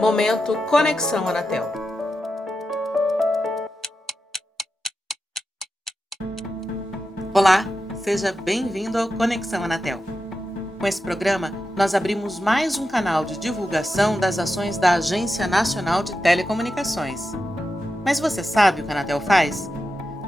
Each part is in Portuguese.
Momento Conexão Anatel. Olá, seja bem-vindo ao Conexão Anatel. Com esse programa, nós abrimos mais um canal de divulgação das ações da Agência Nacional de Telecomunicações. Mas você sabe o que a Anatel faz?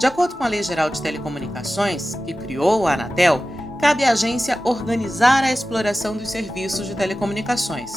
De acordo com a Lei Geral de Telecomunicações, que criou a Anatel, cabe à agência organizar a exploração dos serviços de telecomunicações.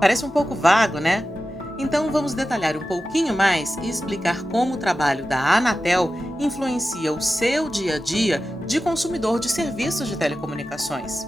Parece um pouco vago, né? Então vamos detalhar um pouquinho mais e explicar como o trabalho da Anatel influencia o seu dia a dia de consumidor de serviços de telecomunicações.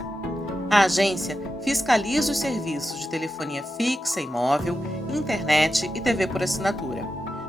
A agência fiscaliza os serviços de telefonia fixa e móvel, internet e TV por assinatura.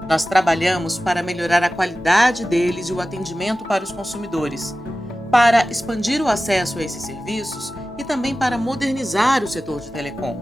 Nós trabalhamos para melhorar a qualidade deles e o atendimento para os consumidores, para expandir o acesso a esses serviços e também para modernizar o setor de telecom.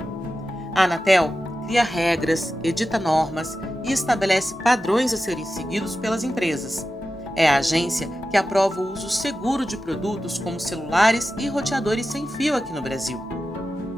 A Anatel cria regras, edita normas e estabelece padrões a serem seguidos pelas empresas. É a agência que aprova o uso seguro de produtos como celulares e roteadores sem fio aqui no Brasil.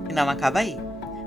E não acaba aí.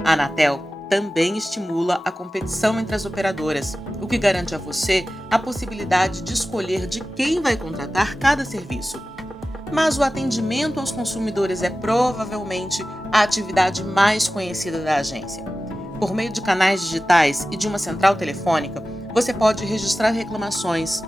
A Anatel também estimula a competição entre as operadoras, o que garante a você a possibilidade de escolher de quem vai contratar cada serviço. Mas o atendimento aos consumidores é provavelmente a atividade mais conhecida da agência. Por meio de canais digitais e de uma central telefônica, você pode registrar reclamações,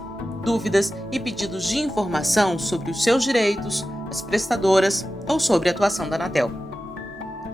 dúvidas e pedidos de informação sobre os seus direitos, as prestadoras ou sobre a atuação da Anatel.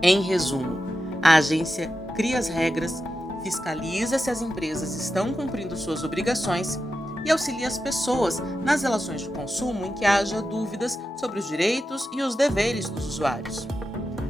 Em resumo, a agência cria as regras, fiscaliza se as empresas estão cumprindo suas obrigações e auxilia as pessoas nas relações de consumo em que haja dúvidas sobre os direitos e os deveres dos usuários.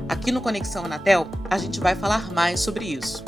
Aqui no Conexão Anatel, a gente vai falar mais sobre isso.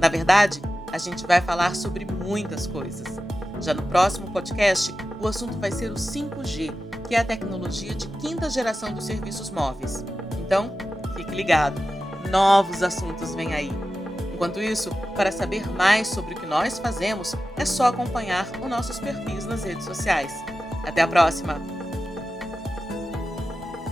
Na verdade, a gente vai falar sobre muitas coisas. Já no próximo podcast, o assunto vai ser o 5G, que é a tecnologia de quinta geração dos serviços móveis. Então, fique ligado, novos assuntos vêm aí. Enquanto isso, para saber mais sobre o que nós fazemos, é só acompanhar os nossos perfis nas redes sociais. Até a próxima!